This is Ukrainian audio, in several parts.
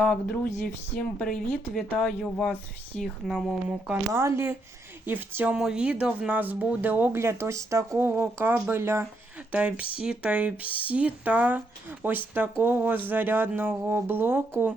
Так, друзі, всім привіт! Вітаю вас всіх на моєму каналі. І в цьому відео в нас буде огляд ось такого кабеля Type-C Type-C та ось такого зарядного блоку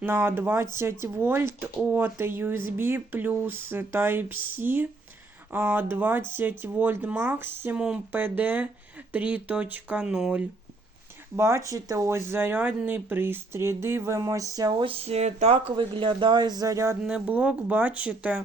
на 20 вольт от USB плюс Type-C 20 вольт максимум PD 3.0. Бачите, ось зарядний пристрій. Дивимося, ось так виглядає зарядний блок. Бачите?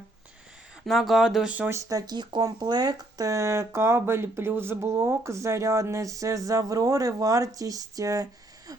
Нагадую, що ось такий комплект, е, кабель плюс блок зарядний. Це з Аврори. Вартість е,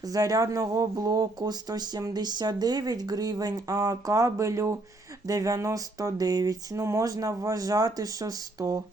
зарядного блоку 179 гривень, а кабелю 99. Ну, можна вважати, що 100.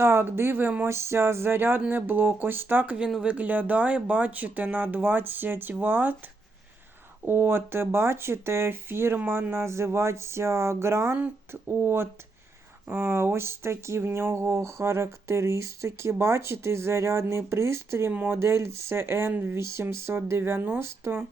Так, дивимося зарядний блок. Ось так він виглядає. Бачите, на 20 Вт. От, бачите, фірма називається Grant. От. Ось такі в нього характеристики. Бачите, зарядний пристрій, модель CN890.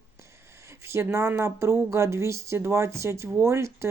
Вхідна напруга 220 вольт,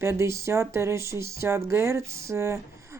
50-60 Гц.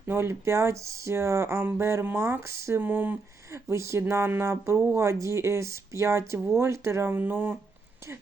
0,5 ампер максимум. Вихідна напруга DS5 вольт равно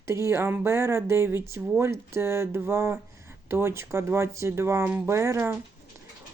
3 ампера, 9 вольт, 2.22 ампера.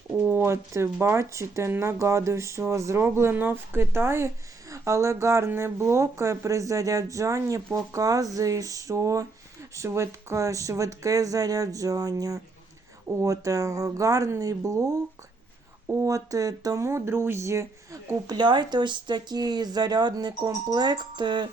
От, бачите, нагадую, що зроблено в Китаї, але гарний блок при заряджанні показує, що швидке, швидке заряджання. От, гарний блок. От, е, тому, друзі, купляйте ось такий зарядний комплект е,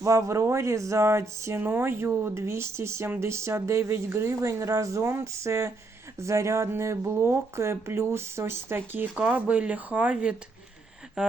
в Аврорі за ціною 279 гривень. Разом це зарядний блок, е, плюс ось такий кабель Havit.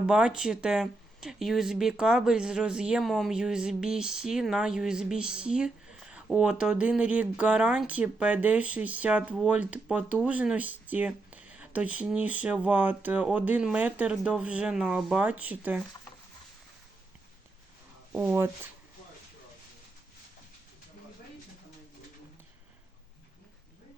Бачите, USB кабель з роз'ємом USB-C на USB-C. От, один рік гарантії PD 60 вольт потужності точніше ват. Один метр довжина, бачите? От.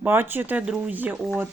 Бачите, друзі, от.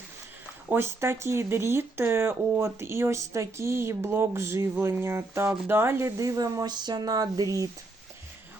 Ось такий дріт, е, от, і ось такий блок живлення. Так, далі дивимося на дріт.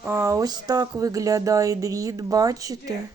А, Ось так виглядає дріт, бачите?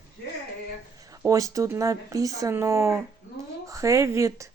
Ось тут написано Хевіт.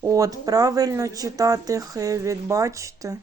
От, правильно читати Хевіт, бачите?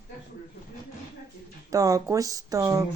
Так, ось так.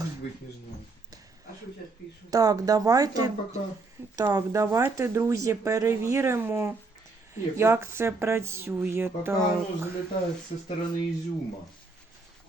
Так, давайте, так, давайте, друзі, перевіримо, як це працює. Так, оно залетает со стороны изюма.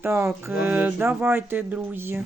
так, е, давайте, друзі.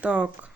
Так.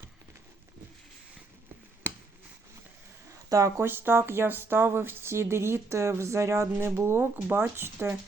Так, ось так я вставив ці дріт е, в зарядний блок. Бачите?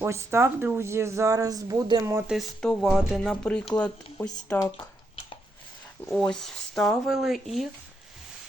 Ось так, друзі. Зараз будемо тестувати. Наприклад, ось так. Ось, вставили і.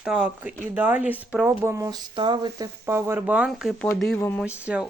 Так, і далі спробуємо вставити в павербанк і подивимося.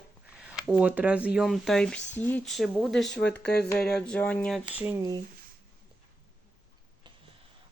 От, розйом Type-C, чи буде швидке заряджання, чи ні.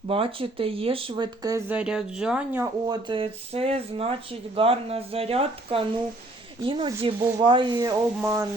Бачите, є швидке заряджання. От е, це значить гарна зарядка. Ну, іноді буває обман.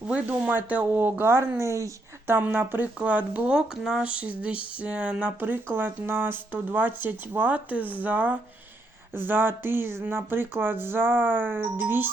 Ви думаєте, о, гарний, там, наприклад, блок на 60, е, наприклад, на 120 Вт за, за ти, наприклад, за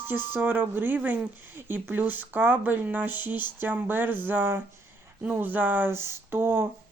240 гривень і плюс кабель на 6 ампер за, ну, за 100 е,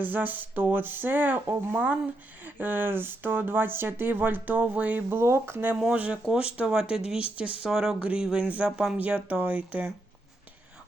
за 100. Це обман. Е, 120 вольтовий блок не може коштувати 240 гривень. Запам'ятайте.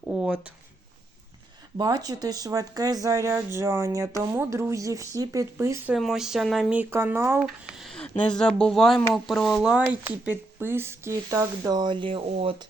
От. Бачите, швидке заряджання. Тому, друзі, всі підписуємося на мій канал. Не забуваємо про лайки, підписки і так далі. От.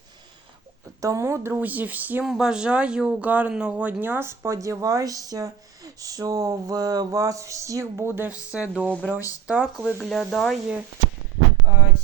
Тому, друзі, всім бажаю гарного дня. Сподіваюся, що в вас всіх буде все добре. Ось так виглядає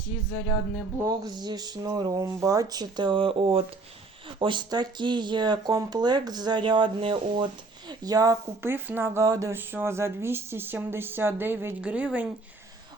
цей зарядний блок зі шнуром. Бачите, от. ось такий комплект зарядний. От я купив, нагадую, що за 279 гривень.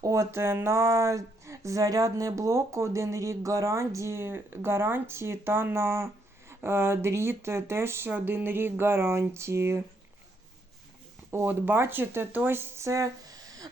От на зарядний блок один рік гарантії, гарантії та на е, дріт теж один рік гарантії. От, бачите, тобто це,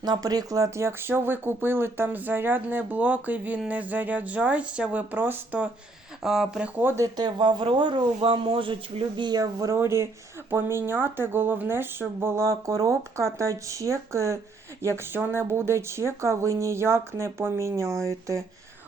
наприклад, якщо ви купили там зарядний блок і він не заряджається, ви просто а, приходите в Аврору, вам можуть в будь-якій Аврорі поміняти. Головне, щоб була коробка та чек. Якщо не буде чека, ви ніяк не поміняєте.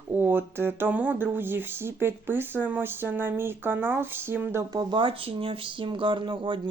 От, тому, друзі, всі підписуємося на мій канал. Всім до побачення, всім гарного дня.